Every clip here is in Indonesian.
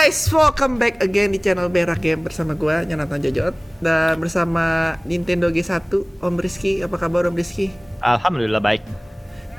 guys, welcome back again di channel Berak Game bersama gua Jonathan Jojot dan bersama Nintendo G1 Om Rizky. Apa kabar Om Rizky? Alhamdulillah baik.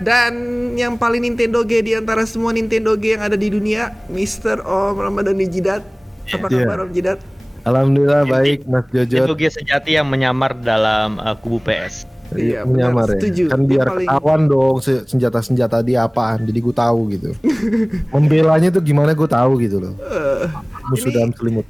Dan yang paling Nintendo G di antara semua Nintendo G yang ada di dunia, Mr. Om Ramadan Jidat. Apa Yeah. kabar Om Jidat? Alhamdulillah baik Mas Itu Jojot G sejati yang menyamar dalam uh, kubu PS. Iya, menyamar benar, ya. setuju. Kan biar paling- ketahuan dong se- senjata-senjata dia apaan. Jadi gue tahu gitu. Membelanya tuh gimana gue tahu gitu loh. Eh, Musuh ini- dalam selimut.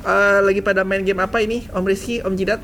eh, lagi pada main game apa ini Om Rizky, Om Jidat?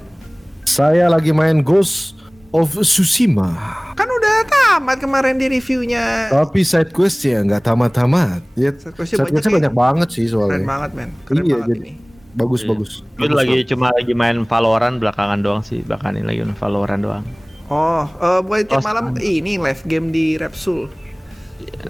Saya lagi main Ghost of Tsushima. Kan udah tamat kemarin di reviewnya. Tapi side quest ya nggak tamat-tamat. Ya, Side questnya banyak banyak, ya. banget sih Keren soalnya. banget men, keren Iya, banget jadi- ini. Bagus Iya. bagus. Gue Bagus lagi banget. cuma lagi main Valorant belakangan doang sih, belakangan ini lagi main Valorant doang. Oh, eh, bukan tiap Oh, malam ini live game di Repsul.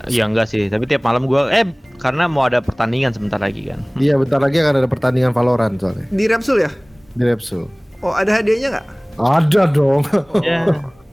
Ya enggak sih, tapi tiap malam gua eh karena mau ada pertandingan sebentar lagi kan. Iya bentar lagi akan ada pertandingan Valorant soalnya Di Repsul ya? di Repsol. Oh, ada hadiahnya nggak? Ada dong. Ya.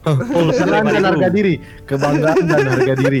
Kebanggaan dan harga diri, kebanggaan dan harga diri.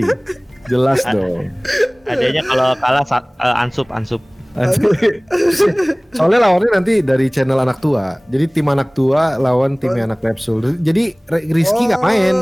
Jelas dong. Adanya kalau kalah eh, ansup ansup. Soalnya lawannya nanti dari channel anak tua. Jadi tim anak tua lawan timnya anak Repsul. Jadi Rizky nggak main.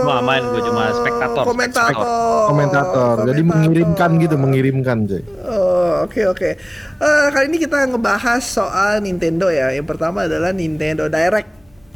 Gua nggak main, gua cuma spektator, Komentator. spektator. komentator. Jadi Komentator. mengirimkan gitu, mengirimkan cuy. Oh, oke oke. Eh, kali ini kita ngebahas soal Nintendo ya. Yang pertama adalah Nintendo Direct.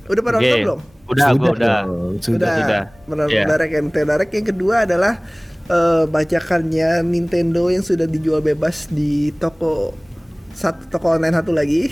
Udah pada Oke. nonton belum? Udah, gua udah. dong, Sudah. sudah. Benar Iya. Direct Nintendo Direct. Yang kedua adalah eh, bacakannya Nintendo yang sudah dijual bebas di toko satu toko online satu lagi.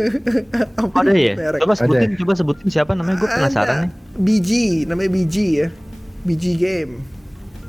Apa Ada ya? merek? Coba sebutin, Ada. coba sebutin siapa namanya? Gue penasaran nih. BG, namanya BG ya. BG Game.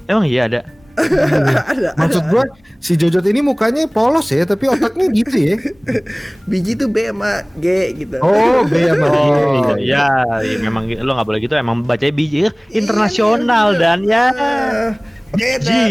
Emang iya ada. ada. Maksud ada. gua si Jojot ini mukanya polos ya, tapi otaknya gitu ya. BG tuh B sama G gitu. Oh, B sama G. Oh iya, iya, memang lo nggak boleh gitu. Emang bacanya biji internasional dan ya. Beda.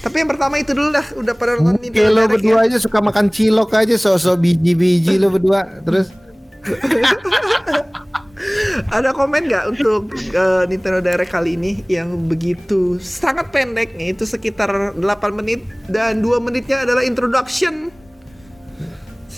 Tapi yang pertama itu dulu dah, udah pada nonton Oke lo Direct berdua ya? aja suka makan cilok aja sosok biji-biji lo berdua. Terus Ada komen nggak untuk eh, Nintendo Direct kali ini yang begitu sangat pendek itu sekitar 8 menit dan 2 menitnya adalah introduction.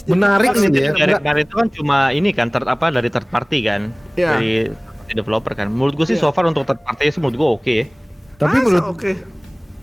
menarik sih ya. Dari kemarin itu kan cuma ini kan third apa dari third party kan Iya. dari developer kan. Menurut gue sih Iya. so far untuk third party menurut gue oke. Tapi Masa menurut oke.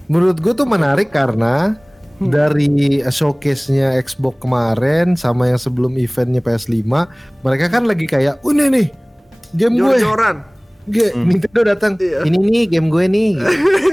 menurut gue tuh menarik karena dari showcase-nya Xbox kemarin sama yang sebelum eventnya PS5 mereka kan lagi kayak oh ini nih game gue Jor-joran. Ge- Hmm. Nintendo datang Iya. ini nih game gue nih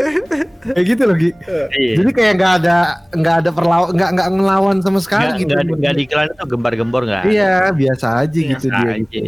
kayak gitu loh Gi Iya. jadi kayak nggak ada nggak ada perlawan nggak nggak ngelawan sama sekali Nggak gitu nggak nggak di iklan itu gembar-gembor nggak? iya biasa aja gitu Biasa dia aja.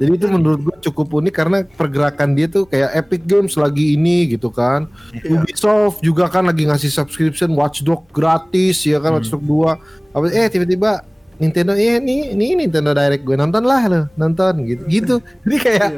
Jadi itu menurut gue cukup unik karena pergerakan dia tuh kayak Epic Games lagi ini gitu kan. Iya. Ubisoft juga kan lagi ngasih subscription Watch Dogs gratis ya kan Watch Dogs 2 apa eh tiba-tiba Nintendo eh ini ini Nintendo Direct gue nonton lah lo nonton gitu gitu. Jadi kayak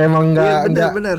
emang Iya nggak bener nggak bener.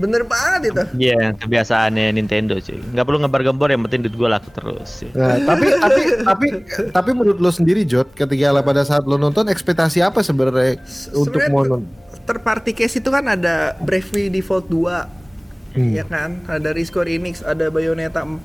Bener banget itu. Iya, kebiasaannya Nintendo cuy. Nggak perlu ngebar-gembor yang penting duit gue laku terus. sih. Nah, tapi tapi tapi tapi menurut lo sendiri Jot ketika pada saat lo nonton ekspektasi apa sebenarnya untuk Sebenarnya mau nonton Third party case itu kan ada Bravely Default 2 Hmm. ya kan ada dari Square Enix ada Bayonetta 4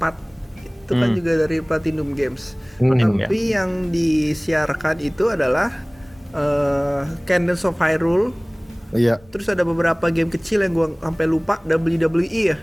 itu kan Hmm. juga dari Platinum Games Hmm. tapi yang disiarkan itu adalah eh Candles of Hyrule Iya terus ada beberapa game kecil yang gua sampai lupa WWE ya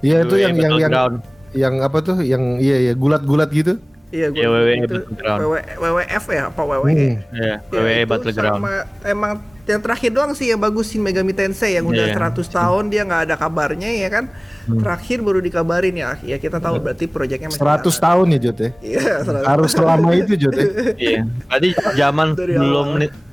iya itu yang yang yang Battleground. yang apa tuh yang iya iya gulat-gulat gitu iya Iya, WWE itu Battleground. WW- WWF ya apa WWE Hmm. Iya, Ya, WWE itu Battleground. sama emang yang terakhir doang sih yang bagus Shin Megami Tensei yang udah Iya. 100 tahun dia nggak ada kabarnya ya kan Hmm. terakhir baru dikabarin ya ya kita tahu berarti proyeknya masih 100 jalan. tahun ya Jot ya iya 100 harus selama itu Jot ya Iya. Berarti zaman belum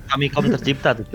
Famicom tercipta tuh.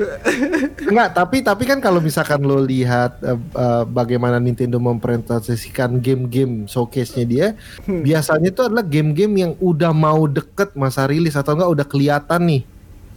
Enggak, tapi tapi kan kalau misalkan lo lihat eh, eh, bagaimana Nintendo mempresentasikan game-game showcase-nya dia, Hmm. biasanya itu adalah game-game yang udah mau deket masa rilis atau enggak udah kelihatan nih.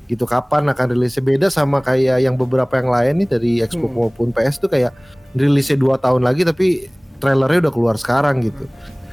Gitu kapan akan rilisnya beda sama kayak yang beberapa yang lain nih dari Xbox Hmm. maupun PS tuh kayak rilisnya dua tahun lagi tapi trailernya udah keluar sekarang gitu.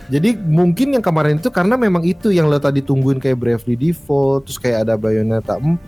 Jadi mungkin yang kemarin itu karena memang itu yang lo tadi tungguin kayak Bravely Default, terus kayak ada Bayonetta 4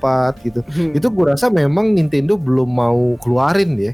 gitu Hmm. itu gue rasa memang Nintendo belum mau keluarin ya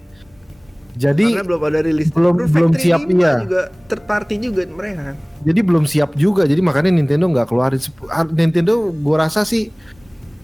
Jadi Karena belum ada rilis. belum- belum siap, 5 iya. juga third party juga mereka jadi belum siap juga. Jadi makanya Nintendo nggak keluarin. Ah, Nintendo gua rasa sih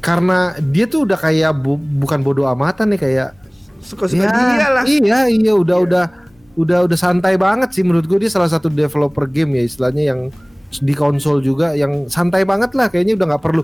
karena dia tuh udah kayak bu- bukan bodoh amatan nih kayak Suka-suka ya, dia lah. Iya, iya udah udah udah udah santai banget sih menurut gue dia salah satu developer game ya istilahnya yang di konsol juga yang santai banget lah kayaknya udah nggak perlu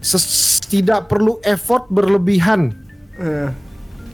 ses- tidak perlu effort berlebihan Eh,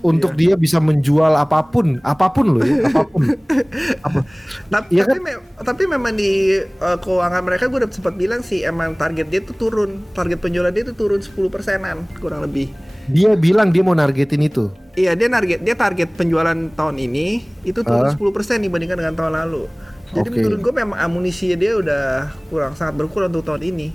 untuk dia bisa menjual apa pun, apa pun loh ya, apa pun. Apa? Tapi, Iya tapi, me- tapi memang di uh, keuangan mereka gue udah sempat bilang sih emang target dia tuh turun, target penjualan dia tuh turun 10 persenan kurang lebih. Dia bilang dia mau nargetin itu. Iya dia target dia target penjualan tahun ini itu turun Ah. 10% dibandingkan dengan tahun lalu. Jadi Oke. menurut gue memang amunisi dia udah kurang sangat berkurang untuk tahun ini.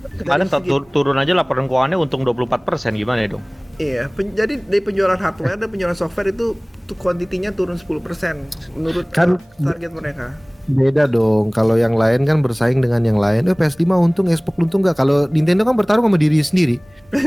Kemarin tur- turun aja laporan keuangannya untung 24% gimana ya dong? Iya, pen- jadi dari penjualan hardware dan penjualan software itu kuantitinya turun 10% menurut Kan- uh, target mereka. Beda dong. Kalau yang lain kan bersaing dengan yang lain. Eh PS5 untung, Xbox untung nggak? Kalau Nintendo kan bertarung sama diri sendiri.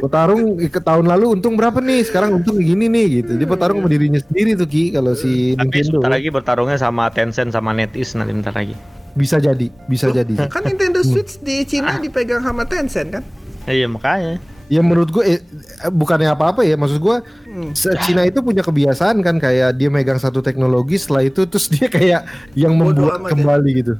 bertarung ke tahun lalu untung berapa nih? Sekarang untung gini nih gitu. Dia bertarung sama dirinya sendiri tuh Ki kalau si Tapi Nintendo. sebentar lagi bertarungnya sama Tencent sama NetEase nanti bentar lagi. Bisa jadi, bisa jadi. Kan Nintendo Switch di Cina dipegang sama Tencent kan? Iya makanya. Ya menurut gue eh, eh, bukannya apa-apa ya. Maksud gue Hmm. se- Cina itu punya kebiasaan kan kayak dia megang satu teknologi setelah itu terus dia kayak yang membuat ya. kembali gitu.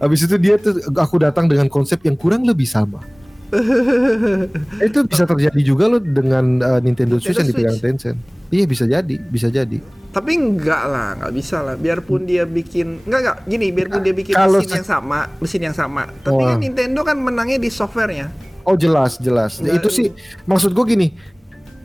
Habis itu dia tuh aku datang dengan konsep yang kurang lebih sama. itu bisa terjadi juga loh dengan uh, Nintendo Switch yang dipegang Tencent. Iya bisa jadi, bisa jadi. Tapi enggak lah, nggak bisa lah. Biarpun dia bikin, enggak enggak, gini, biarpun dia bikin Kalau mesin yang sama, mesin yang sama. Tapi Wah. kan Nintendo kan menangnya di softwarenya. Oh jelas, jelas. Nggak- itu sih maksud gue gini.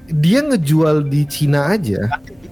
Dia ngejual di Cina aja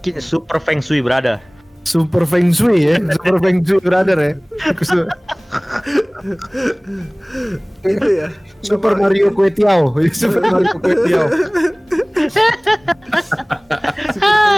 Ki- Super Feng Shui berada. Super Feng Shui ya, Super Feng Shui brother ya. Itu ya. Super Mario Kue Tiao, Super Mario Kue Tiao.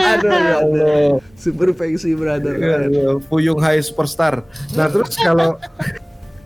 Aduh ya Allah. Super Shui brother. Ya, ya, Puyung Hai Superstar. Nah terus kalau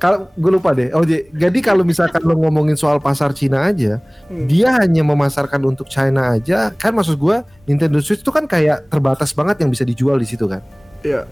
kalau gue lupa deh. Oh jadi kalau misalkan lo ngomongin soal pasar Cina aja, Hmm. dia hanya memasarkan untuk China aja. Kan maksud gue Nintendo Switch itu kan kayak terbatas banget yang bisa dijual di situ kan. Iya.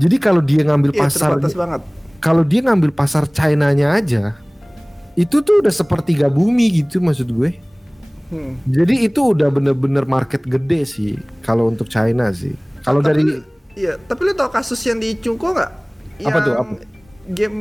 Jadi kalau dia ngambil Iya, pasar, terbatas banget. Kalau dia ngambil pasar China-nya aja, itu tuh udah sepertiga bumi gitu maksud gue. Hmm. Jadi itu udah bener-bener market gede sih kalau untuk China sih. Kalau dari Iya, tapi lu tau kasus yang di Cungko nggak? Apa tuh, apa? Game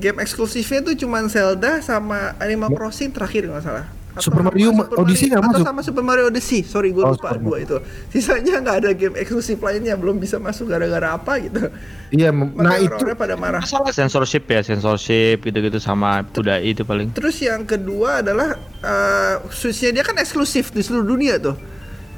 game eksklusifnya tuh cuman Zelda sama Animal Crossing terakhir nggak salah. Atau Super Mario sama Odyssey nggak atau masuk? sama Super Mario Odyssey. Sorry, gue Oh, lupa Super dua itu. Sisanya nggak ada game eksklusif lainnya belum bisa masuk gara-gara apa gitu. iya, nah itu pada marah. Masalah censorship ya, censorship gitu-gitu sama udah itu paling. Terus yang kedua adalah uh, Switch-nya dia kan eksklusif di seluruh dunia tuh.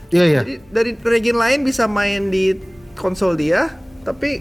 iya iya. Jadi dari region lain bisa main di konsol dia, tapi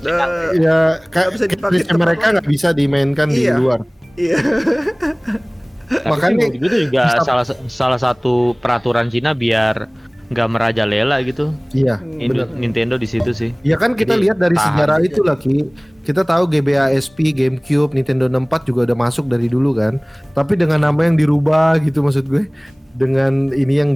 uh, Ya, kayak bisa dipakai mereka lain. nggak bisa dimainkan di Iya. luar. iya. Makanya itu juga bisa- salah salah satu peraturan Cina biar nggak merajalela gitu. Iya, Indo-. Nintendo di situ sih. Ya kan kita Jadi, lihat dari sejarah aja. itu lagi. Kita tahu GBA SP, GameCube, Nintendo 64 juga udah masuk dari dulu kan. Tapi dengan nama yang dirubah gitu maksud gue. Dengan ini yang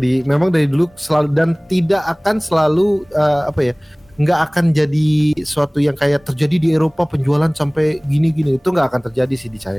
di memang dari dulu selalu dan tidak akan selalu eh, apa ya? nggak akan jadi suatu yang kayak terjadi di Eropa penjualan sampai gini-gini itu nggak akan terjadi sih di China.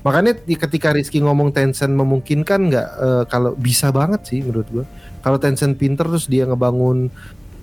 Makanya di- ketika Rizky ngomong Tencent memungkinkan nggak eh, kalau bisa banget sih menurut gue. Kalau Tencent pinter terus dia ngebangun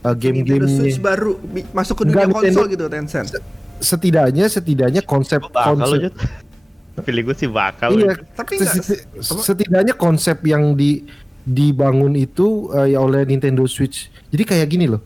Nintendo Switch game-gamenya baru masuk ke dunia Enggak, konsol Nintendo- gitu Tencent. setidaknya setidaknya konsep Bakal konsep. Pilih gue sih bakal. iya Tapi nggak- seti- setidaknya konsep yang di dibangun itu eh, ya oleh Nintendo Switch jadi kayak gini loh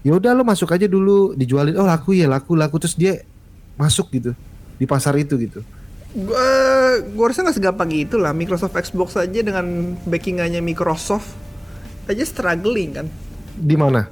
ya udah lo masuk aja dulu dijualin oh laku ya laku laku terus dia masuk gitu di pasar itu gitu Gua, gua rasa nggak segampang itu lah. Microsoft Xbox aja dengan backingannya Microsoft aja struggling kan di mana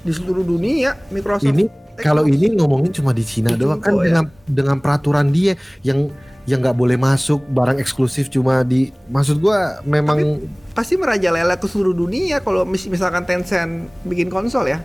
di seluruh dunia Microsoft. ini Xbox. kalau ini ngomongin cuma di Cina Di doang kan ya. dengan dengan peraturan dia yang yang nggak boleh masuk barang eksklusif cuma di maksud gua memang pasti merajalela ke seluruh dunia kalau mis- misalkan Tencent bikin konsol ya.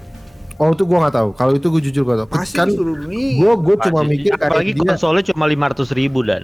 Oh itu gua nggak tahu kalau itu gua jujur gak tahu Pasti kan seluruh dunia. gue gue cuma mikir apalagi dia konsolnya cuma 500 ribu dan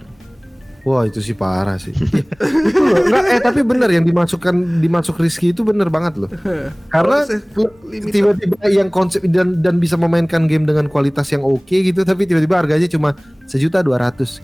Wah itu sih parah sih. Itu loh. Nggak, eh tapi bener yang dimasukkan dimasuk Rizky itu bener banget loh. Karena tiba-tiba yang konsep dan dan bisa memainkan game dengan kualitas yang oke gitu, tapi tiba-tiba harganya cuma sejuta dua ratus.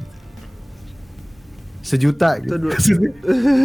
Sejuta gitu. Itu dua-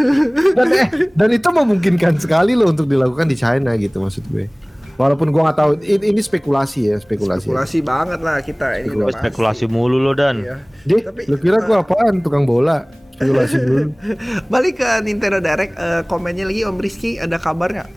dan eh dan itu memungkinkan sekali loh untuk dilakukan di China gitu maksud gue. Walaupun gua nggak tahu ini, ini spekulasi ya spekulasi. spekulasi banget lah kita ini Gua udah spekulasi mulu lo dan. Iya. Deh, Tapi- lu kira gua apaan tukang bola? Spekulasi dulu. Balik ke Nintendo Direct eh, komennya lagi Om Rizky ada kabar nggak?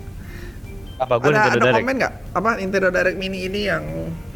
Apa gue Ada, Nintendo ada Direct? komen nggak? Apa Nintendo Direct Mini ini yang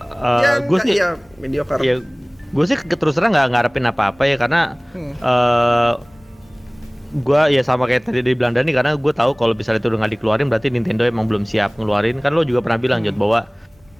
Eh, yang gue nggak- sih ya mediocre. ya gue sih ke- terus terang nggak ngarepin apa-apa ya karena Hmm. eh gue ya sama kayak tadi dibilang Dani karena gue tahu kalau misalnya itu udah nggak dikeluarin berarti Nintendo emang belum siap ngeluarin. Kan lo juga pernah bilang Jod bahwa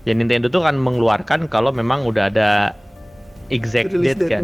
ya Nintendo tuh kan mengeluarkan kalau memang udah ada exact Release date kan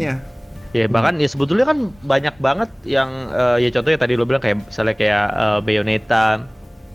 ya bahkan ya sebetulnya kan banyak banget yang eh, ya contohnya tadi lo bilang kayak misalnya kayak eh, Bayonetta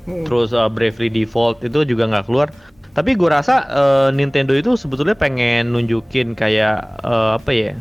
Hmm. terus uh, Bravely Default itu juga nggak keluar. Tapi gue rasa uh, Nintendo itu sebetulnya pengen nunjukin kayak uh, apa ya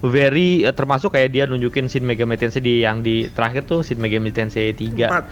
very uh, termasuk kayak dia nunjukin Shin Megami Tensei di yang di terakhir tuh Shin Megami Tensei 3 Empat,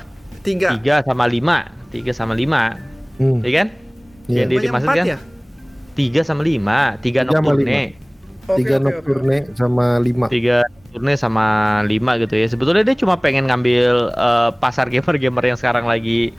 tiga. 3 sama 5 3 sama 5 Hmm. ya kan Iya. yang di, Banyak dimaksud kan ya? 3 sama 5 3 Tiga Nocturne Tiga oke, oke. Nocturne sama lima. tiga Nocturne sama 5 gitu ya sebetulnya dia cuma pengen ngambil uh, pasar gamer-gamer yang sekarang lagi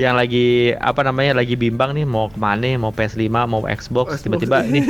yang lagi apa namanya lagi bimbang nih mau ke mana mau PS5 mau Xbox. Tiba-tiba nih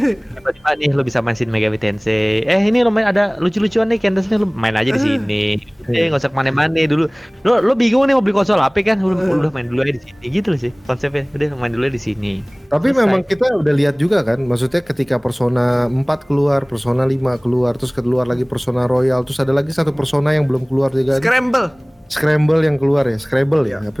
tiba-tiba nih lo bisa main Shin Megami Tensei. Eh ini lo main ada lucu-lucuan nih Candace nih lo main aja di sini. Eh nggak usah ke mana-mana dulu. Lo lo bingung nih mau beli konsol HP kan? Udah, udah main dulu aja di sini. Gitu loh sih konsepnya. Udah main dulu aja di sini. Tapi Selesai. memang kita udah lihat juga kan, maksudnya ketika Persona 4 keluar, Persona 5 keluar, terus keluar lagi Persona Royal, terus ada lagi satu Persona yang belum keluar juga. Scramble. Scramble yang keluar ya, Scrabble ya, Iya. apa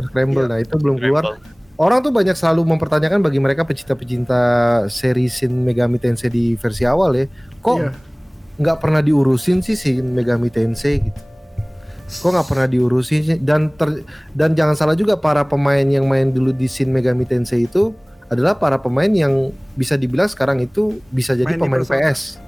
Scramble. Iya. Nah, itu belum keluar. Orang tuh banyak selalu mempertanyakan bagi mereka pecinta-pecinta seri Shin Megami Tensei di versi awal ya, kok Iya. nggak pernah diurusin sih Shin Megami Tensei gitu. Kok nggak pernah diurusin sih? Dan ter- dan jangan salah juga para pemain yang main dulu di Shin Megami Tensei itu adalah para pemain yang bisa dibilang sekarang itu bisa jadi Main pemain. PS,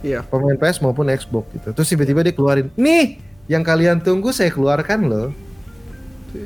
Iya. pemain PS maupun Xbox gitu. Terus tiba-tiba dia keluarin, nih yang kalian tunggu saya keluarkan loh,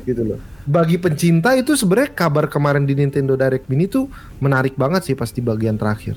gitu loh. Bagi pencinta itu sebenarnya kabar kemarin di Nintendo Direct Mini tuh menarik banget sih pas di bagian terakhir.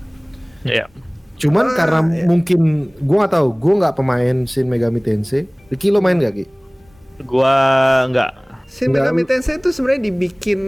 ya Cuman Ah, karena iya. mungkin gua nggak tahu, gua nggak pemain Shin Megami Tensei. Ricky lo main gak Ki? gua nggak Shin Megami Tensei itu sebenarnya dibikin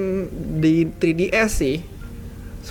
di 3DS sih.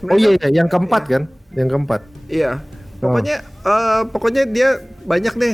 Oh iya, iya, yang keempat kan? Yang keempat. Iya. Pokoknya eh, pokoknya dia banyak deh.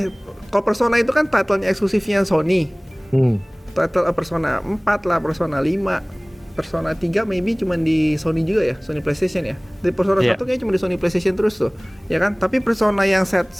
Kalau Persona itu kan titlenya eksklusifnya Sony. Hmm. Title eh, Persona 4 lah, Persona 5. Persona 3 maybe cuman di Sony juga ya, Sony PlayStation ya. Di Persona Iya. 1 kayaknya cuma di Sony PlayStation terus tuh. Ya kan? Tapi Persona yang set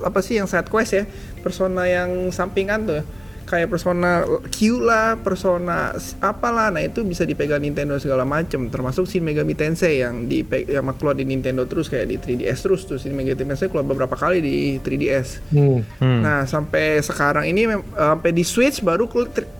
apa sih yang side quest ya? Persona yang sampingan tuh. Kayak Persona Q lah, Persona apalah. Nah, itu bisa dipegang Nintendo segala macem termasuk Shin Megami Tensei yang di yang keluar di Nintendo terus kayak di 3DS terus tuh Shin Megami Tensei keluar beberapa kali di 3DS. Hmm. Hmm. Nah, sampai sekarang ini sampai di Switch baru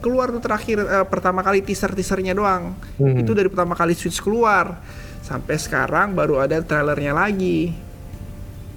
keluar tuh terakhir eh, pertama kali teaser-teasernya doang. Hmm. Itu dari pertama kali Switch keluar. Sampai sekarang baru ada trailernya lagi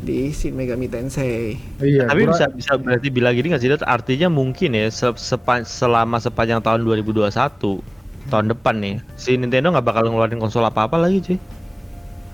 di Shin Megami Tensei. Iya. Tapi bisa bisa berarti bilang gini nggak sih? Artinya mungkin ya se- sepa- selama sepanjang tahun 2021 tahun depan nih si Nintendo nggak bakal ngeluarin konsol apa-apa lagi cuy.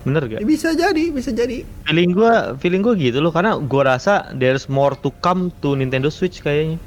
Bener gak? Ya, bisa jadi, bisa jadi. Feeling gua feeling gua gitu loh karena gua rasa there's more to come to Nintendo Switch kayaknya.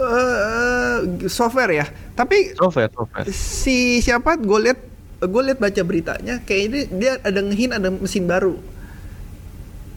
eh software ya. Tapi Software, software. si siapa gue lihat gue lihat baca beritanya kayak ini dia ada ngehin ada mesin baru.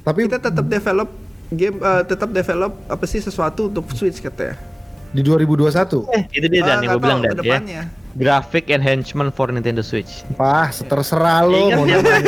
Tapi Kita tetap develop game eh, tetap develop apa sih sesuatu untuk Switch katanya. di 2021 Eh, itu dia Dan yang nggak gua bilang tahu, Dan ya. Graphic enhancement for Nintendo Switch. Pah, terserah lo Iya kan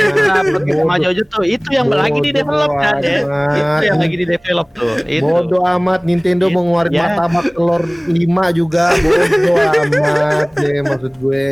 sama Jojo tuh itu yang Bodoh lagi di develop kan ya. Itu yang lagi di develop tuh. Itu. Bodoh amat Nintendo mau ngeluarin Ya. martabak telur 5 juga bodoh amat deh maksud gue.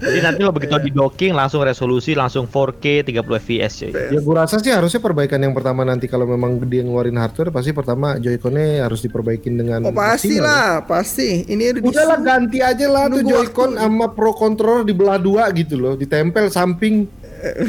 Jadi nanti lo begitu di docking langsung resolusi langsung 4K 30 fps cuy. Ya gue rasa sih harusnya perbaikan yang pertama nanti kalau memang dia ngeluarin hardware pasti pertama Joy-Con-nya harus diperbaikin dengan Oh pasti ya. lah, pasti. Ini udah Udahlah ganti aja lah tuh Nunggu Joy-Con sama Pro Controller dibelah dua gitu loh, ditempel samping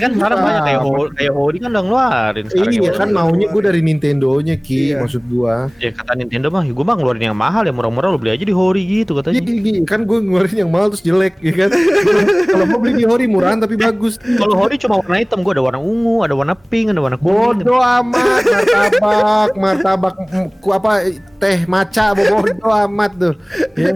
Kan sekarang banyak kayak Hori, kayak Hori kan udah ngeluarin sekarang. Iya ya. kan maunya gue dari Nintendo-nya Ki, Iya. maksud gua. Ya kata Nintendo mah, gue mah ngeluarin yang mahal ya murah-murah lo beli aja di Hori gitu katanya. iya, iya. kan gue ngeluarin yang mahal terus jelek ya kan. Kalau mau beli di Hori murahan tapi bagus. Kalau Hori cuma warna hitam, gue ada warna ungu, ada warna pink, ada warna kuning. Bodoh amat martabak, martabak ku apa teh maca bodoh amat tuh. Ya.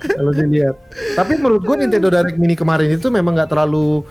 Kalau dilihat. Tapi menurut gue Nintendo Direct Mini kemarin itu memang nggak terlalu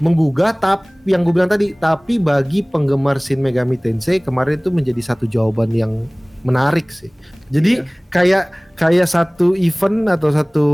menggugah tapi yang gue bilang tadi tapi bagi penggemar Shin Megami Tensei kemarin itu menjadi satu jawaban yang menarik sih. Jadi kayak kayak satu event atau satu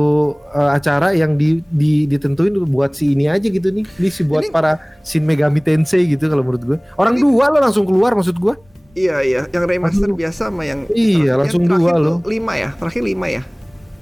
uh, acara yang di, di ditentuin buat si ini aja gitu nih. Ini sih buat Ini- para Shin Megami Tensei gitu kalau menurut gue. Orang dua lo langsung keluar maksud gue. Iya iya, yang remaster Aduh. biasa sama yang Iya, langsung dua loh. Lima ya, terakhir lima ya.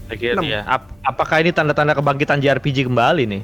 Akhirnya Enam. ya. Ap- apakah ini tanda-tanda kebangkitan JRPG kembali nih?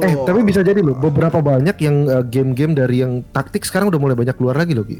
Eh Wow. tapi bisa jadi loh beberapa banyak yang uh, game-game dari yang taktik sekarang udah mulai banyak keluar lagi loh Ki.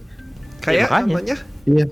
kayak Ya, contohnya Iya.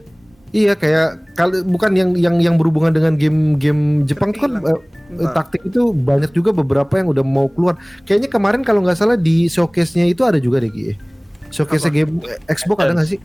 Iya kayak kalau bukan yang yang yang berhubungan dengan game-game Jepang tuh kan eh, Bentar. taktik itu banyak juga beberapa yang udah mau keluar. Kayaknya kemarin kalau nggak salah di showcase-nya itu ada juga deh Ki. Showcase Apa? game eh, Xbox ada nggak sih?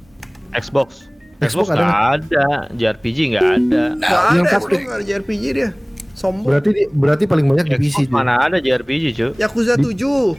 Xbox. Xbox ada nggak ada, JRPG nggak ada. Nggak yang ada, nggak ada JRPG dia. Sombong. Berarti di- berarti paling banyak di PC. Mana ada JRPG cuy? Yakuza 7.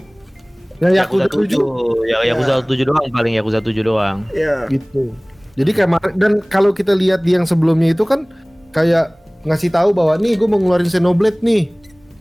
Ya Yakuza Yakuza 7 7. Ya Yakuza 7 doang paling Yakuza 7 doang. Ya. gitu. Jadi kayak dan kalau kita lihat di yang sebelumnya itu kan kayak ngasih tahu bahwa nih gue mau ngeluarin Xenoblade nih.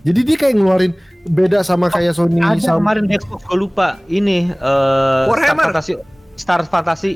Jadi dia kayak ngeluarin beda sama kayak Sony Ada sama kemarin Xbox gue lupa. Ini eh Star. Fantasy Star Fantasy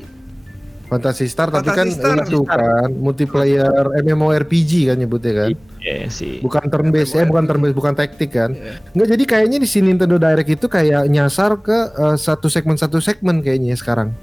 Fantasy Star tapi kan Fantasy Star. itu kan multiplayer MMORPG kan nyebutnya kan. Iya sih. Bukan turn based, eh bukan turn based, bukan taktik kan. Iya. Nggak jadi kayaknya di sini Nintendo Direct itu kayak nyasar ke eh, satu segmen satu segmen kayaknya sekarang.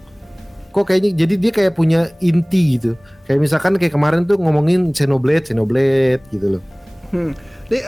Kok kayaknya jadi dia kayak punya inti gitu. Kayak misalkan kayak kemarin tuh ngomongin Xenoblade, Xenoblade gitu loh. Hmm. Di-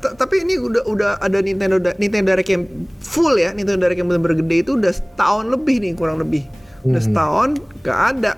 t- tapi ini udah udah ada Nintendo Nintendo Direct yang full ya, Nintendo Direct yang benar-benar gede itu udah setahun lebih nih kurang lebih. Udah Mhm. setahun gak ada.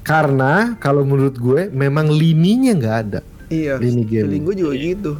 Karena kalau menurut gue memang lininya nggak ada. Iya. Lini game. Feeling gue juga gitu.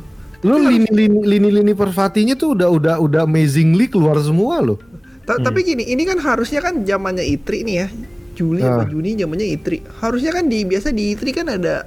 Lu lini lini lini lini Persvatinya tuh udah udah udah amazingly keluar semua loh. Ta- Tapi gini, ini kan harusnya kan zamannya Itri nih ya. Juli Ah. apa Juni zamannya Itri. Harusnya kan di biasa di Itri kan ada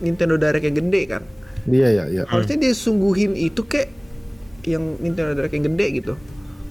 Nintendo Direct yang gede kan. Iya ya ya. Harusnya dia sungguhin itu kayak yang Nintendo Direct yang gede gitu.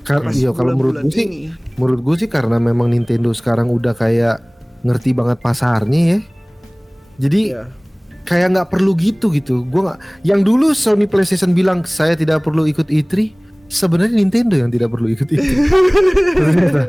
Pas iya kalau menurut gue sih ini. menurut gue sih karena memang Nintendo sekarang udah kayak ngerti banget pasarnya ya. Jadi Iya. kayak nggak perlu gitu gitu. Gua nggak. Yang dulu Sony PlayStation bilang saya tidak perlu ikut E3. Sebenarnya Nintendo yang tidak perlu ikut E3. ternyata.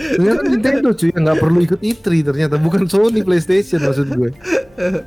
Ternyata Nintendo cuy yang nggak perlu ikut E3 ternyata bukan Sony PlayStation maksud gue.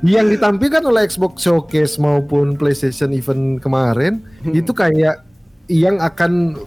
Yang ditampilkan oleh Xbox Showcase maupun PlayStation event kemarin itu kayak yang akan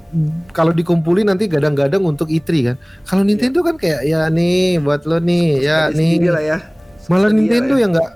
kalau dikumpulin nanti gadang-gadang untuk E3 kan. Kalau Nintendo kan kayak ya nih buat lo nih ya nih. lah ya. Malah Nintendo ya. yang nggak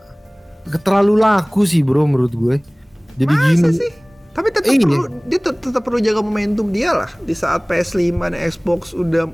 terlalu laku sih bro menurut gue. Jadi Masa gini. sih? Tapi tetap Iya. perlu dia tet- tetap perlu jaga momentum dia lah di saat PS5 dan Xbox udah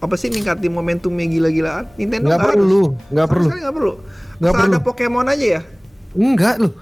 apa sih ningkatin momentumnya gila-gilaan. Nintendo Nggak perlu, nggak perlu. nggak perlu. Nggak Asal ada perlu. Pokemon aja ya. Enggak loh.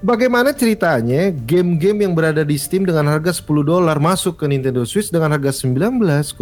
Bagaimana ceritanya game-game yang berada di Steam dengan harga 10 dolar masuk ke Nintendo Switch dengan harga 19,99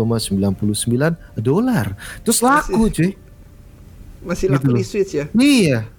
dolar. Terus laku cuy. Masih Gitu laku di loh. Switch ya. Iya.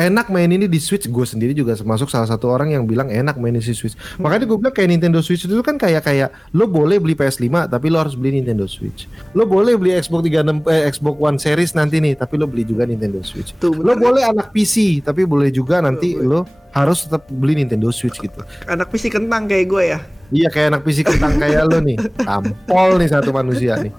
Enak main ini di Switch. Gue sendiri juga termasuk salah satu orang yang bilang enak main di Switch. Makanya gue bilang kayak Nintendo Switch itu kan kayak kayak lo boleh beli PS5 tapi lo harus beli Nintendo Switch. Lo boleh beli Xbox 36 eh, Xbox One Series nanti nih tapi lo beli juga Nintendo Switch. Tuh, Lo boleh anak PC tapi boleh juga nanti lo harus tetap beli Nintendo Switch gitu. Anak PC kentang kayak gue ya. Iya kayak anak PC kentang kayak lo nih. Tampol nih satu manusia nih.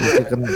Kentang.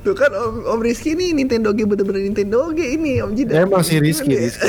Tuh kan Om, Om Rizky nih Nintendo G bener-bener Nintendo G ini Om Jidan. Emang si Rizky? Rizky.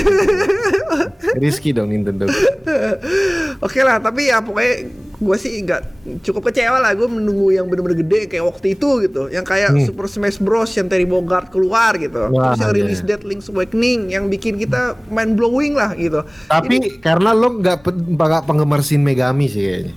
Rizky dong Nintendo. Oke lah, tapi ya pokoknya gue sih nggak cukup kecewa lah gue menunggu yang bener-bener gede kayak waktu itu gitu, yang kayak Hmm. Super Smash Bros yang Terry Bogard keluar gitu, Wah, terus yang iya. rilis Dead Link's Awakening yang bikin kita mind blowing lah gitu. Tapi karena lo nggak pe- penggemar Shin Megami sih kayaknya.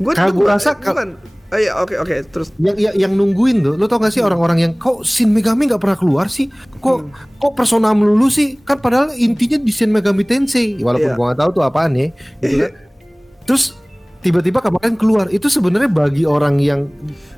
gue rasa bukan. Oh iya oke oke terus Yang yang, yang nungguin tuh, lo tau gak sih orang-orang yang kok Shin Megami nggak pernah keluar sih? Kok kok persona melulu sih? Kan padahal intinya di Shin Megami Tensei, walaupun Iya. gua nggak tahu tuh apaan ya, gitu kan. Terus tiba-tiba kemarin keluar itu sebenarnya bagi orang yang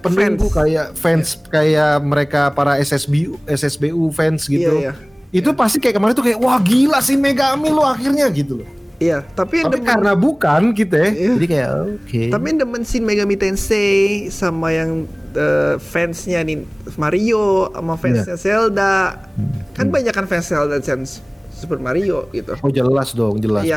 penunggu Fans. kayak fans kayak mereka para SSBU SSBU fans gitu. Iya, iya. Itu pasti kayak kemarin tuh kayak wah gila sih Megami lo akhirnya gitu loh. Iya, tapi yang Tapi demen- karena bukan gitu ya. Iya. Jadi kayak oke. Tapi yang demen Shin Megami Tensei sama yang eh, fansnya nih Mario sama fansnya Zelda. Kan banyak kan fans Zelda dan Super Mario gitu. Oh jelas dong, jelas Iya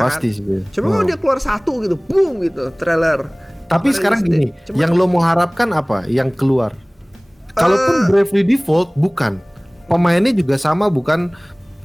pasti kan? sih. Cuma Oh. kalau dia keluar satu gitu, boom gitu, trailer. Tapi Kemarin sekarang gini, Cuma- yang lo mau harapkan apa? Yang keluar. Kalaupun Eh. Bravely Default bukan. Pemainnya juga sama bukan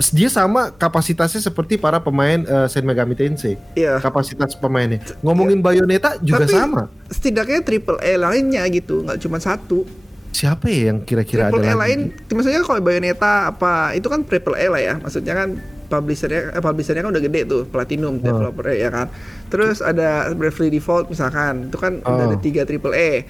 dia sama kapasitasnya seperti para pemain eh, Shin Megami Tensei. Iya. Kapasitas pemainnya. Ngomongin Bayonetta juga Tapi sama. setidaknya triple A lainnya gitu, nggak cuma satu. Siapa ya yang kira-kira ada Triple A lagi? lain, maksudnya kalau Bayonetta apa itu kan triple A lah ya. Maksudnya kan publishernya, eh, publishernya kan udah gede tuh, Platinum Oh. developer ya kan. Terus ada Bravely Default misalkan, itu kan udah Oh. ada tiga triple A.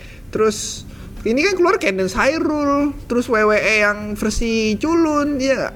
Terus ini kan keluar Cadence Hyrule, terus WWE yang versi culun, iya nggak?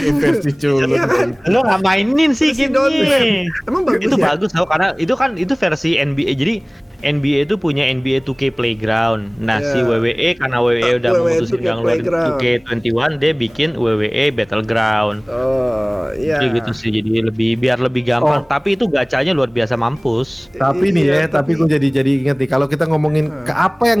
Versi culun. Iya kan? Lo nggak mainin sih Versi game download. Emang bagus itu ya? bagus tau karena itu kan itu versi NBA jadi NBA itu punya NBA 2K Playground. Nah, Iya. si WWE karena WWE udah WWE memutuskan 2K nggak ngeluarin Playground. 2K21, dia bikin WWE Battleground. Oh, iya. Jadi gitu sih, jadi lebih biar lebih gampang. Oh. Tapi itu gacanya luar biasa mampus. Tapi nih Iya, ya, tapi gue jadi jadi inget nih kalau kita ngomongin ke apa yang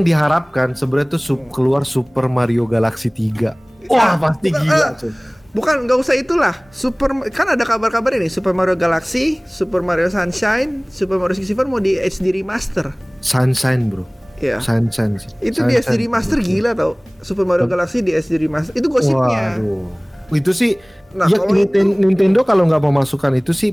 diharapkan sebenarnya tuh sup- keluar Super Mario Galaxy 3. Wah, pasti bukan, gila. cuy. Bukan, nggak usah itulah. Super kan ada kabar-kabar ini Super Mario Galaxy, Super Mario Sunshine, Super Mario 64 mau di HD remaster. Sunshine, Bro. Ya. Sunshine sih. Itu di Sunshine. HD remaster gila tau. Super Mario Galaxy di HD remaster. Itu gosipnya. Waduh. Itu sih Nah, ya, kalau Ninten- itu- Nintendo kalau nggak memasukkan itu sih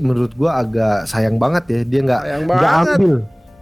menurut gua agak sayang banget ya. Dia nggak nggak ambil.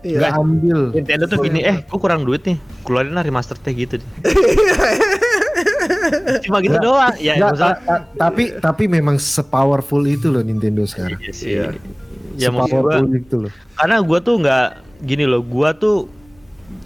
Iya. Nggak ambil. Nintendo tuh gini, eh, gua kurang duit nih, keluarin lah remaster teh gitu. Cuma gitu Nggak, doang. Ya, ta- ta- tapi tapi memang sepowerful itu loh Nintendo sekarang. Iya sih. Iya. Ya gua, sepowerful itu loh. karena gua tuh nggak gini loh, gua tuh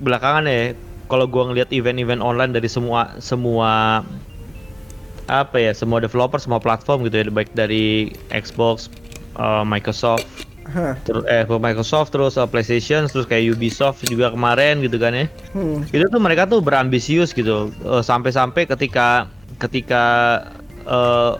belakangan ya, kalau gua ngeliat event-event online dari semua semua apa ya, semua developer, semua platform gitu ya, baik dari Xbox, eh, Microsoft, Terus eh Microsoft terus eh, PlayStation, terus kayak Ubisoft juga kemarin gitu kan ya. Hmm. itu tuh mereka tuh berambisius gitu Eh, sampai-sampai ketika ketika eh,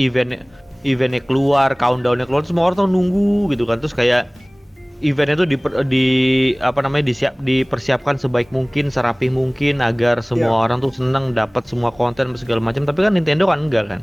event eventnya keluar countdownnya keluar semua orang tuh nunggu gitu kan terus kayak eventnya tuh di, di apa namanya disiap dipersiapkan sebaik mungkin serapih mungkin agar semua Iya. orang tuh seneng dapat semua konten segala macam tapi kan Nintendo kan enggak kan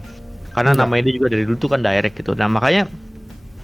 karena Enggak. namanya dia juga dari dulu tuh kan direct gitu nah makanya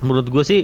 menurut gue sih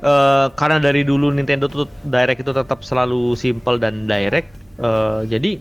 eh, karena dari dulu Nintendo tuh direct itu tetap selalu simple dan direct eh, jadi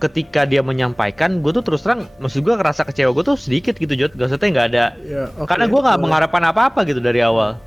ketika dia menyampaikan gue tuh terus terang maksud gue ngerasa kecewa gue tuh sedikit gitu Jod gak usah nggak ada Ya, oke. karena gue nggak mengharapkan apa-apa gitu dari awal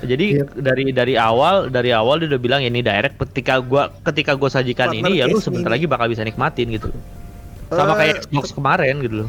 jadi Iya. dari dari awal dari awal dia udah bilang ini direct ketika gua ketika gue sajikan Partner ini ya lu sebentar ini. lagi bakal bisa nikmatin gitu sama Eh, kayak Xbox kemarin gitu loh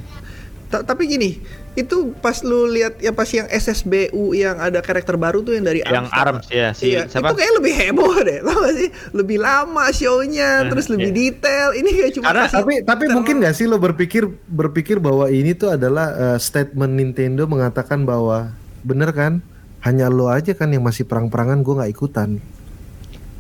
Ta- tapi gini, itu pas lu lihat ya pas yang SSBU yang ada karakter baru tuh yang dari yang ARMS nggak? ya si iya, siapa itu kayak lebih heboh deh, tau gak sih? Lebih lama show-nya, Eh, terus lebih iya. detail. Ini kayak cuma Karena- kasih Tapi tapi mungkin nggak sih lo berpikir berpikir bahwa ini tuh adalah eh, statement Nintendo mengatakan bahwa bener kan hanya lo aja kan yang masih perang-perangan gue nggak ikutan.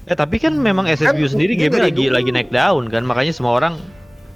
eh tapi kan memang SSBU Kan sendiri game lagi dulu. lagi naik daun kan makanya semua orang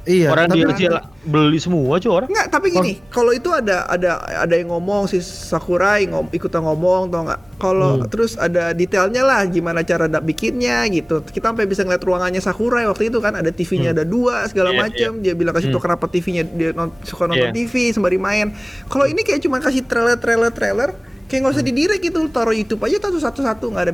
Iya. orang tapi DLC beli semua cuy orang Enggak, tapi gini, kalau itu ada ada ada yang ngomong si Sakurai ngom, ikutan ngomong tau nggak? Kalau Hmm. terus ada detailnya lah gimana cara bikinnya gitu. Kita sampai bisa ngeliat ruangannya Sakurai waktu itu kan ada TV-nya ada dua segala Iya, macam. Dia bilang kasih Hmm. kenapa TV-nya dia non- suka nonton Iya. TV sembari main. Kalau ini kayak cuma kasih trailer trailer trailer kayak nggak usah di direct gitu taruh YouTube aja satu satu satu nggak ada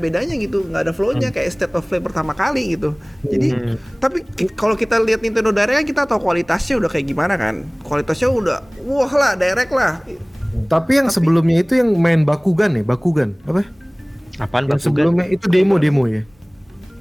bedanya gitu nggak ada flow-nya kayak State of Play pertama kali gitu. Jadi Hmm. tapi kalau kita lihat Nintendo Direct kan kita tahu kualitasnya udah kayak gimana kan? Kualitasnya udah wah lah direct lah. Tapi yang sebelumnya itu yang main Bakugan ya, Bakugan apa? apaan Yang Bakugan? sebelumnya itu demo-demo ya.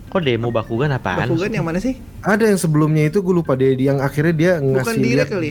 kok demo Bakugan? Apaan Bakugan yang mana sih? Ada yang sebelumnya itu gue lupa deh yang akhirnya dia bukan ngasih direct lihat kali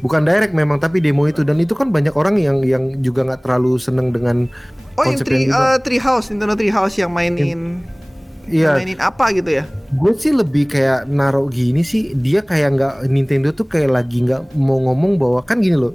bukan direct memang tapi demo itu. Dan itu kan banyak orang yang yang juga nggak terlalu seneng dengan oh yang yang juga- eh, tree house Nintendo Tree House yang mainin Iya, mainin apa gitu ya? Gue sih lebih kayak naruh gini sih. Dia kayak nggak Nintendo tuh kayak lagi nggak mau ngomong bahwa kan gini loh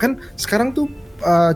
kan sekarang tuh uh,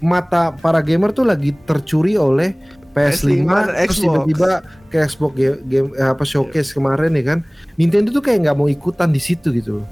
mata para gamer tuh lagi tercuri oleh PS5 dan terus Xbox. tiba-tiba ke Xbox game, game eh, apa showcase kemarin ya kan. Nintendo tuh kayak nggak mau ikutan di situ gitu loh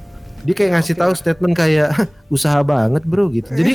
dia kayak ngasih Oke. tahu statement kayak usaha banget bro gitu jadi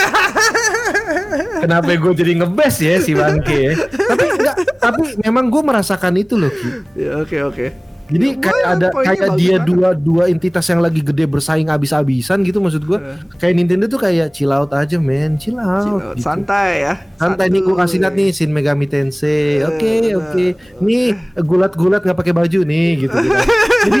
kenapa gue jadi ngebes ya si bangke ya tapi enggak tapi memang gue merasakan itu loh Ki. Ya oke oke. jadi Ya, kayak ada kayak dia banget. dua dua entitas yang lagi gede bersaing abis-abisan gitu maksud gue Eh. kayak Nintendo tuh kayak chill out aja men chill out, Chill out, gitu. Santai ya. Santai nih gue kasih lihat nih Shin Megami Tensei. Oke Eh, oke. Nih gulat-gulat nggak pakai baju nih gitu. gitu. Jadi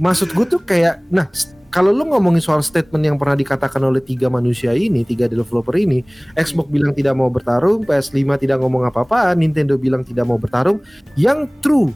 maksud gue tuh kayak nah kalau lu ngomongin soal statement yang pernah dikatakan oleh tiga manusia ini, tiga developer ini, Xbox bilang tidak mau bertarung, PS5 tidak ngomong apa-apa, Nintendo bilang tidak mau bertarung. Yang true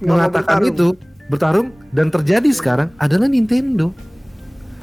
Nggak mengatakan bertarung. itu bertarung dan terjadi sekarang adalah Nintendo.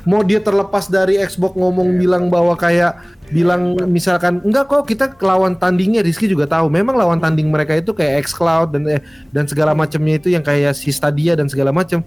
Mau dia terlepas dari Xbox ngomong bilang bahwa kayak bilang misalkan enggak kok kita lawan tandingnya Rizky juga tahu memang lawan tanding mereka itu kayak xCloud dan eh, dan segala macamnya itu yang kayak si Stadia dan segala macam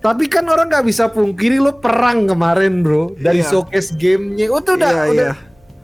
tapi kan orang nggak bisa pungkiri lo perang kemarin bro dari Iya. showcase gamenya itu udah Iya, udah iya.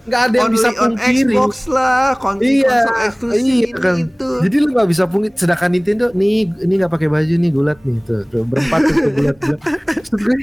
nggak ada yang Only bisa on pungkiri Xbox lah, kon Iya, konsol eksklusif iya ini kan. itu. Jadi lu nggak bisa pungkit. Sedangkan Nintendo nih, ini nggak pakai baju nih gulat nih tuh, tuh berempat tuh gulat. gulat. Maksud gue,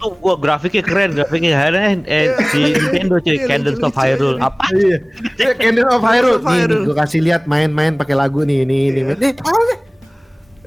Oh, gua grafiknya keren, grafiknya ada eh si Nintendo cuy, Iya, Candles of. Hyrule. Apa? iya. Eh, Candle of Hyrule. Nih, gue kasih lihat main-main pakai lagu nih, nih, nih. Iya. Nih, apa sih?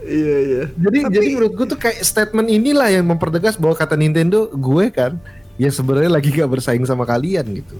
Iya iya. Jadi, Tapi- jadi menurut gue tuh kayak statement inilah yang mempertegas bahwa kata Nintendo, gue kan, ya sebenarnya lagi gak bersaing sama kalian gitu.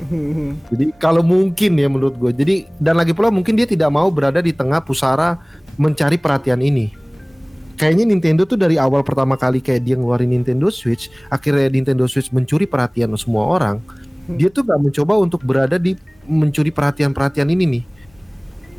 Jadi kalau mungkin ya menurut gue. Jadi dan lagi pula mungkin dia tidak mau berada di tengah pusara mencari perhatian ini. Kayaknya Nintendo tuh dari awal pertama kali kayak dia ngeluarin Nintendo Switch, akhirnya Nintendo Switch mencuri perhatian semua orang. Dia tuh gak mencoba untuk berada di mencuri perhatian-perhatian ini nih.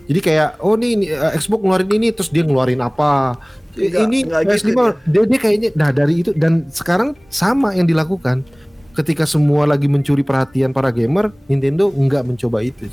Jadi kayak oh nih eh, Xbox ngeluarin ini terus dia ngeluarin apa? Eh, Nggak- ini nggak PS5 gitu dia, dia kayaknya nah dari itu dan sekarang sama yang dilakukan ketika semua lagi mencuri perhatian para gamer, Nintendo nggak mencoba itu.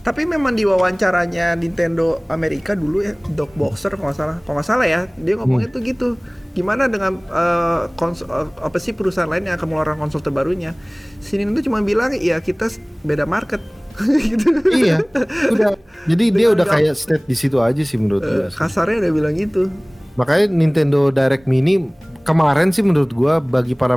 Tapi memang di wawancaranya Nintendo Amerika dulu ya, Doc Boxer kalau nggak salah, kalau nggak salah ya, dia ngomongnya Hmm. tuh gitu. Gimana dengan eh, kons- eh, apa sih perusahaan lain yang akan mengeluarkan konsol terbarunya? Si Nintendo cuma bilang ya kita beda market gitu. iya, udah. Jadi dia udah gam- kayak state di situ aja sih menurut Eh, gue. kasarnya udah bilang gitu. Makanya Nintendo Direct Mini kemarin sih menurut gua bagi para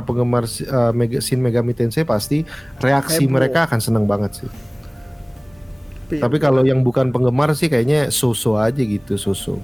penggemar uh, Mega, Shin Megami Tensei pasti reaksi Heboh. mereka akan seneng banget sih. Tapi, Tapi kalau yang bukan penggemar sih kayaknya so-so aja gitu, so-so.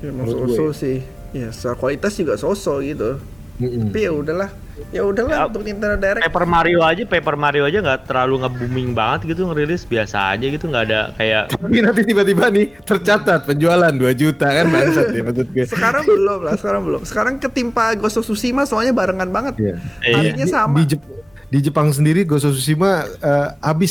ya, menurut so gue sih. Ya, secara kualitas juga so-so gitu. Mm-mm. Tapi ya udahlah. Ya udahlah Ya, untuk Nintendo Direct. Paper Mario aja, Paper Mario aja nggak terlalu nge-booming banget gitu ngerilis biasa aja gitu nggak ada kayak Tapi nanti tiba-tiba nih tercatat penjualan 2 juta kan bangsat ya maksud gue. Sekarang belum lah, sekarang belum. Sekarang ketimpa Ghost of Tsushima soalnya barengan banget. Iya. eh, Harinya Di- sama. Di, Jep- di Jepang sendiri Ghost of Tsushima uh, habis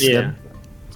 Iya. kan.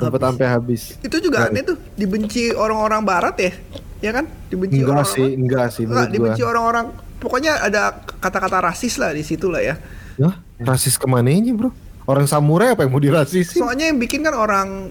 Sempat sampai habis. Itu juga Nggak. aneh tuh, dibenci orang-orang barat ya. Ya kan? Dibenci Enggak orang sih, enggak sih Enggak, dibenci orang-orang pokoknya ada kata-kata rasis lah di situ lah ya. Hah? Rasis ke mananya bro? Orang samurai apa yang mau dirasisin? Soalnya yang bikin kan orang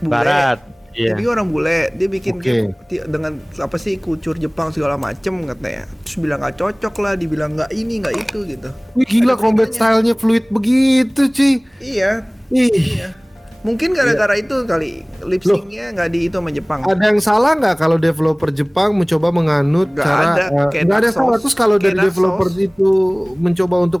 bule. barat. Iya. Jadi orang bule, dia bikin ti- dengan apa sih kultur Jepang segala macem katanya. Terus bilang nggak cocok lah, dibilang nggak ini nggak itu gitu. Wih gila Ada combat stylenya fluid begitu cuy. Iya, Ih, iya. Mungkin gara-gara itu kali lip syncnya nggak di itu sama Jepang. ada yang salah nggak kalau developer Jepang mencoba menganut Nggak cara ada, nggak ada salah terus kalau dari developer Souls. itu mencoba untuk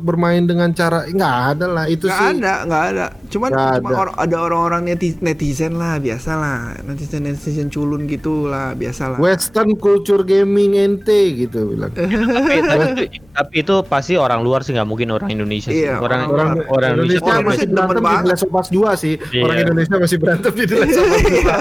bermain dengan cara nggak ada lah itu Nggak sih ada, nggak ada. Cuman Nggak cuma ada. or- ada orang-orang neti- netizen lah, biasa lah. Netizen netizen culun gitu lah, biasa lah. Western culture gaming ente gitu bilang. tapi, tapi, tapi itu pasti orang luar sih nggak mungkin orang Indonesia sih. Iya, orang Orang, orang, orang Indonesia, Indonesia orang. The Last of Us 2 sih. Orang Indonesia masih berantem di Us 2. Iya.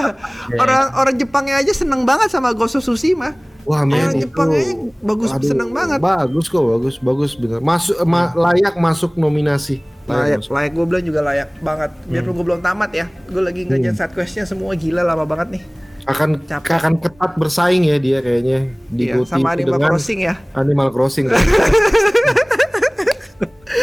orang orang Jepangnya aja seneng banget sama Ghost of Tsushima. Wah men Orang itu Jepang aja bagus, seneng banget. Bagus kok, bagus, bagus bener. Masuk ma- layak masuk nominasi. Layak, masuk. layak gue bilang juga layak banget. Biar gue belum tamat ya. Gue lagi ngerjain side questnya semua gila lama banget nih. Akan Capek. akan ketat bersaing ya dia kayaknya di Iya, sama Animal Crossing ya. Animal Crossing.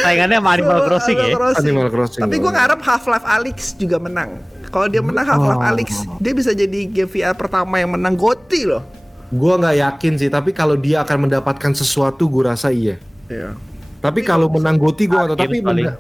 saingannya sama Animal Crossing ya. Animal Crossing. Animal Crossing. Tapi gue ngarep Half-Life Alyx juga menang. Kalau dia menang Half-Life Oh. Alyx, dia bisa jadi game VR pertama yang menang GOTY loh. Gua nggak yakin sih, tapi kalau dia akan mendapatkan sesuatu, gua rasa iya. Iya. Tapi kalau menang Goti gua nggak tahu. Tapi menda-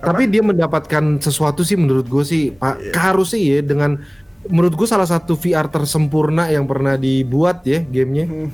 tapi dia mendapatkan sesuatu sih menurut gue sih, Pak. Iya. Harus sih ya dengan menurut gue salah satu VR tersempurna yang pernah dibuat ya gamenya. Hmm.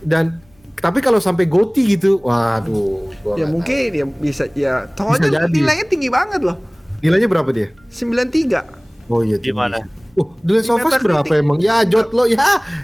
Dan tapi kalau sampai GOTY gitu, waduh. gua Ya mungkin ya bisa ya. Soalnya jadi. nilainya tinggi banget loh. tahu. Nilainya berapa dia? 93. Oh iya. Gimana? Uh, The Last of Us berapa emang? Ya jot lo ya.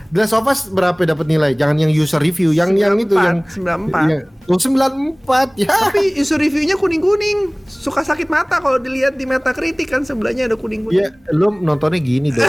The Last of Us berapa dapat nilai? Jangan yang user review, yang yang itu yang 94. Ya. Oh 94 ya. Tapi user reviewnya kuning-kuning. Suka sakit mata kalau dilihat di Metacritic kan sebelahnya ada kuning-kuning. Ya, lu nontonnya gini dong.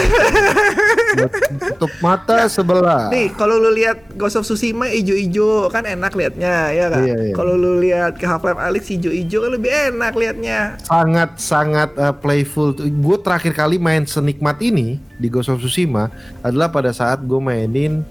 Tutup mata sebelah. Nih, kalau lu lihat Ghost of Tsushima ijo-ijo kan enak liatnya, ya kan? Iya, iya. Kalau lu lihat ke Half-Life Alyx ijo-ijo kan lebih enak liatnya. sangat sangat uh, playful. Gue terakhir kali main senikmat ini di Ghost of Tsushima adalah pada saat gue mainin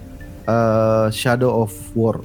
uh, Shadow of War.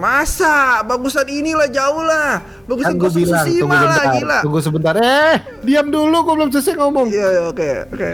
Masa? Bagusan inilah jauh lah. Bagusan Kan gue bilang tunggu Tsushima lah, sebentar, gila. tunggu sebentar. Eh, diam dulu, gue belum selesai ngomong. Iya, iya, oke, oke.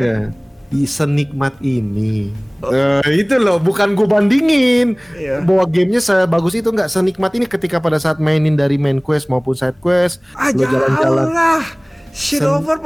Di senikmat ini. Eh, itu loh, bukan gue bandingin Iya. bahwa gamenya sebagus itu nggak senikmat ini ketika pada saat mainin dari main quest maupun side quest, Ah, lo jauh lah. Shadow over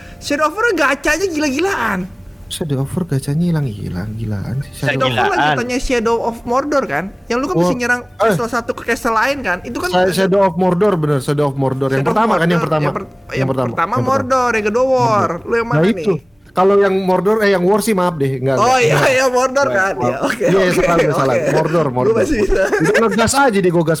Shadow over gacanya gila-gilaan. Shadow of War gacanya hilang-hilang, gilaan sih. Shadow Shadow of War lagi tanya Shadow of Mordor kan? Yang lu kan Oh, bisa nyerang eh. castle satu ke castle lain kan? Itu kan Shadow of Mordor bener Shadow of Mordor yang Shadow pertama kan yang Mordor. pertama Yang, per- yang pertama, Mordor, yang kedua War. Lu yang nah mana itu nih? Kalau yang Mordor eh yang War sih maaf deh enggak Oh enggak. iya iya Mordor kan. Maaf. Ya, oke. Iya, oke, salah, oke. salah. Mordor, Gua Mordor. masih bisa. Ngegas aja deh gue gas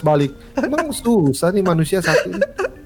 balik emang susah nih manusia satu ini.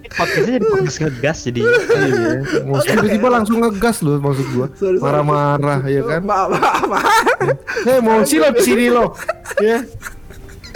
Podcastnya jadi podcast ngegas jadi. iya tiba-tiba langsung ngegas loh maksud sorry. marah-marah ya kan Maaf, maaf, maaf. eh mau sih lo di sini lo ya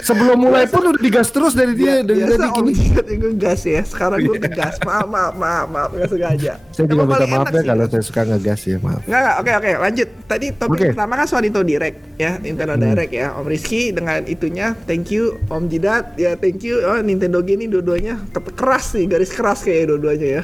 sebelum mulai pun udah digas terus dari dia dari Biasa tadi gini yang ngegas ya. Sekarang gue ngegas. Maaf, maaf, maaf, maaf, nggak sengaja. Iya. saya juga minta maaf ya sih. kalau saya suka ngegas ya maaf Nggak, oke, oke, lanjut. Tadi topik pertama kan soal Nintendo Direct ya, Nintendo Hmm. Direct ya. Om Rizky dengan itunya, thank you. Om Jidat, ya thank you. Oh, Nintendo gini dua-duanya ke- keras nih, garis keras kayak dua-duanya ya.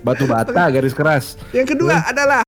batu bata garis keras Yang kedua adalah